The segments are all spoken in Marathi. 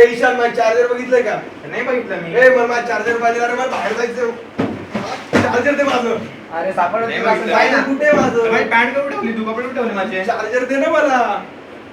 ए ईशान माझं चार्जर बघितलंय का? नाही बघितलं मी. ए मला माझं चार्जर पाहिजे अरे मला बाहेर जायचं चार्जर दे माझं. अरे सापडलं नाही तुला असं बघितलं. काय ना कुठे आहे माझं? पॅन्ट कपडे ठेवली? तू कपडे कुठे ठेवले माझे? चार्जर दे ना मला.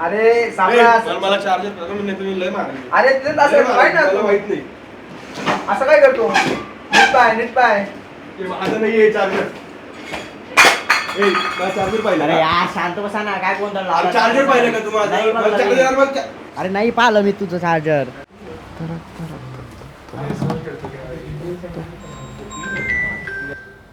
अरे ए, सापडा मला- मला चार्जर तुम्ही तुम्ही लय मागायचे. अरे तिथे असं ना मला तू? माहीत नाही. असं काय करतो? नीट पाय नीट पाय. ते माझं नाहीये चार्जर ए मला चार्जर अरे का? यार शांत बसा ना काय गोंधळ लावला अरे चार्जर पाहिलं का तुम्हाला? नाही मला अरे पाहिलं मी तुझं चार्जर.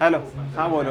हॅलो हा बोलो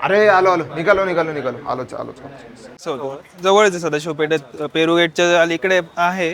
अरे आलो आलो. निघालो निघालो निघालो. आलोच आलोच आलोच. असं होतं. जवळच आहे सदाशिव पेठेत पेरू गेटच्या अलीकडे आहे.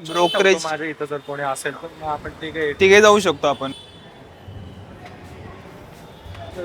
ब्रोकरेज माझ्या इथं जर कोणी असेल तर मग आपण ठीक आहे. तिघे जाऊ शकतो आपण.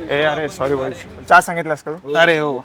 ए अरे सॉरी बोल चहा सांगितलास का तू? अरे हो.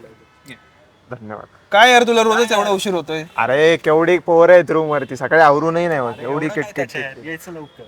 धन्यवाद. काय यार तुला रोजच एवढा उशीर होतोय? अरे केवढी पोर आहेत रूम वरती. सकाळी आवरूनही नाही होत. एवढी किटकिट किटकिट. यायचं लवकर.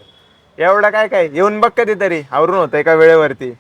एवढं काय काय? येऊन बघ कधीतरी आवरून होतं एका वेळेवरती.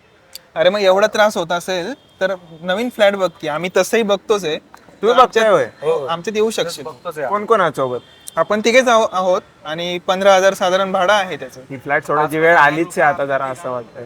अरे मग एवढा त्रास होत असेल तर नवीन फ्लॅट बघ की. आम्ही तसही बघतोच आहे. तू बघतोय होय. हो, आमच्यात येऊ शकशील. कोण कोण आहे सोबत आपण तिघेच आहो- आहोत आणि पंधरा हजार साधारण भाडं आहे त्याचं. ही फ्लॅट सोडायची वेळ आलीच आहे आता जरा असं वाटतंय.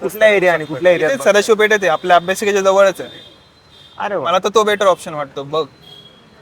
कुठल्या एरिया आणि कुठल्या इथेच एरियात सदाशिव पेठेत आहे आपल्या अभ्यासिकेच्या जवळच आहे. अरे वा. मला तर तो बेटर ऑप्शन वाटतो बघ.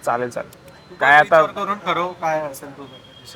चालेल चालेल. काय आता करून ठरव काय असेल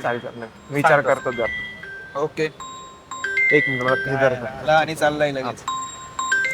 चालेल चालेल. विचार करतो जर. ओके. एक मिनिट मला हे धर. आला आणि चाललाय लगेच.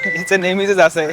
हिचं नेहमीच असं आहे.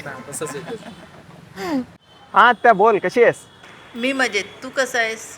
हा त्या बोल कशी आहेस? मी मजेत. तू कसा आहेस?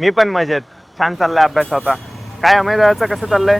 मी पण मजेत. छान चाललाय अभ्यास आता. काय अमेदाचं कसं चाललंय?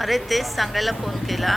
अरे तेच सांगायला फोन केला.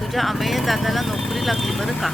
तुझ्या अमेय दादाला नोकरी लागली बरं का?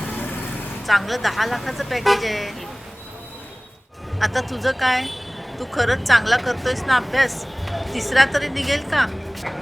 चांगलं दहा लाखाचं पॅकेज आहे. आता तुझं काय? तू खरंच चांगला करतोयस ना अभ्यास? तिसरा तरी निघेल का?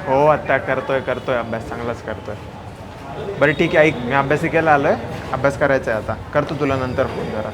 हो आता करतोय करतोय. अभ्यास चांगलाच करतोय. बरं ठीक आहे. ऐक मी अभ्यासिकेला आलोय. अभ्यास करायचा आहे आता. करतो तुला नंतर फोन जरा.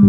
हा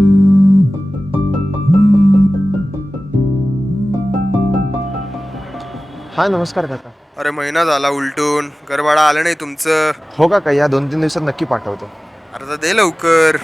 नमस्कार काका. अरे महिना झाला उलटून. गरबाडा आलं नाही तुमचं? हो काका या दोन तीन दिवसात नक्की पाठवतो. अरे तर दे लवकर.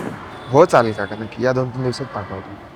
हो चालेल काका नक्की. या दोन तीन दिवसात पाठवतो.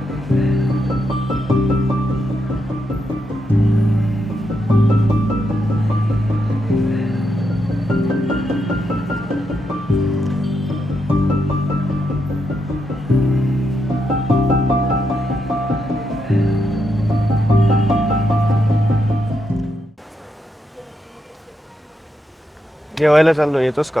जेवायला चाललो येतोस का?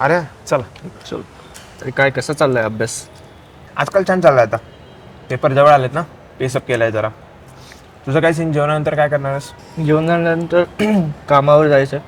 अरे. चला. चल. तरी काय कसं चाललंय अभ्यास? आजकाल छान चाललाय आता. पेपर जवळ आलेत ना? पेसअप केलाय जरा. तुझं काय सीन जेवणानंतर काय करणार आहेस? जेवण झाल्यानंतर कामावर जायचं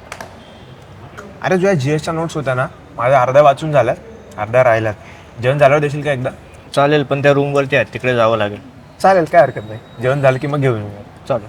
अरे तुझ्या जी एसच्या नोट्स होत्या ना? माझ्या अर्ध्या वाचून झाल्यात अर्ध्या राहिल्यात. जेवण झाल्यावर देशील का एकदा? चालेल पण त्या रूमवरती आहेत तिकडे जावं लागेल. चालेल काय हरकत नाही. जेवण झालं की मग घेऊन येऊया चालेल.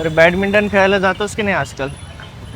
अरे बॅडमिंटन खेळायला जातोस की नाही आजकाल?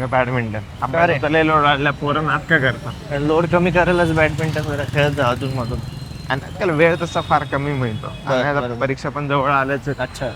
बॅडमिंटन. अरे. आपण पोरं नात का करतात लोड कमी करायलाच बॅडमिंटन जरा खेळत जा अजून मधून. आणि आजकाल वेळ तसा फार कमी मिळतो. बरं, आणि आता बरं. परीक्षा पण जवळ आल्याच. अच्छा.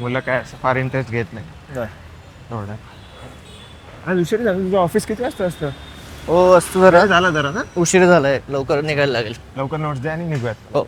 मुलं काय असं फार इंटरेस्ट घेत नाही बरं. एवढं. झालं. तुझं ऑफिस किती वाजता असतं? हो असतो जरा. झालं जरा ना? उशीर झालाय. लवकर निघायला लागेल. लवकर नोट्स द्या आणि निघूयात. हो.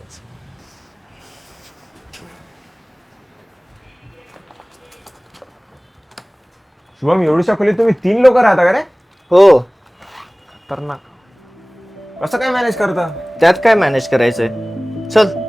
शुभम एवढीशा खोलीत तुम्ही तीन लोक राहता का रे? हो. तर ना कसं काय मॅनेज करता? त्यात काय मॅनेज करायचंय? चल.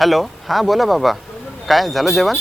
हॅलो. हां बोला बाबा. काय झालं जेवण?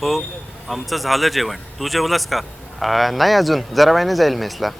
हो आमचं झालं जेवण. तू जेवलास का? अं, नाही अजून. जरा वेळाने जाईल मेसला.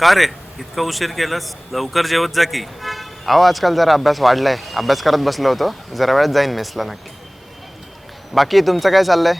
का रे? इतका उशीर केलास? लवकर जेवत जा की. अहो आजकाल जरा अभ्यास वाढलाय. अभ्यास करत बसलो होतो. जरा वेळात जाईन मेसला नक्की. बाकी तुमचं काय चाललंय?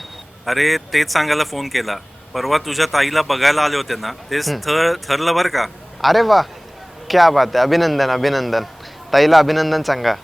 अरे तेच सांगायला फोन केला. परवा तुझ्या ताईला बघायला आले होते ना? ते स्थळ ठरलं बरं का? अरे वा. क्या बात आहे. अभिनंदन अभिनंदन. ताईला अभिनंदन सांगा.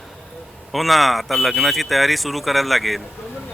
हो ना आता लग्नाची तयारी सुरू करायला लागेल.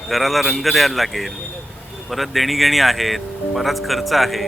घराला रंग द्यायला लागेल. परत देणीघेणी आहेत बराच खर्च आहे.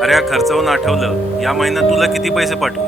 अरे या खर्चावरून आठवलं. या महिन्यात तुला किती पैसे पाठवू?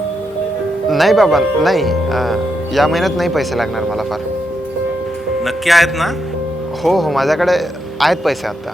नाही बाबा नाही. अं, या महिन्यात नाही पैसे लागणार मला फार. नक्की आहेत ना? हो हो माझ्याकडे आहेत पैसे आता.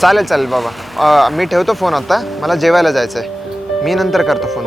चालेल चालेल बाबा. अं, मी ठेवतो फोन आता. मला जेवायला जायचं आहे मी नंतर करतो फोन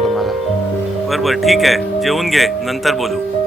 बरं बरं ठीक आहे. जेवून घे नंतर बोलू.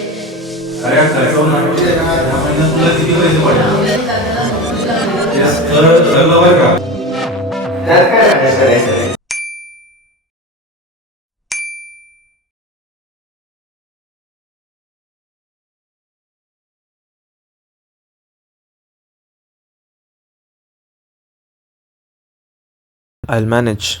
I'll manage.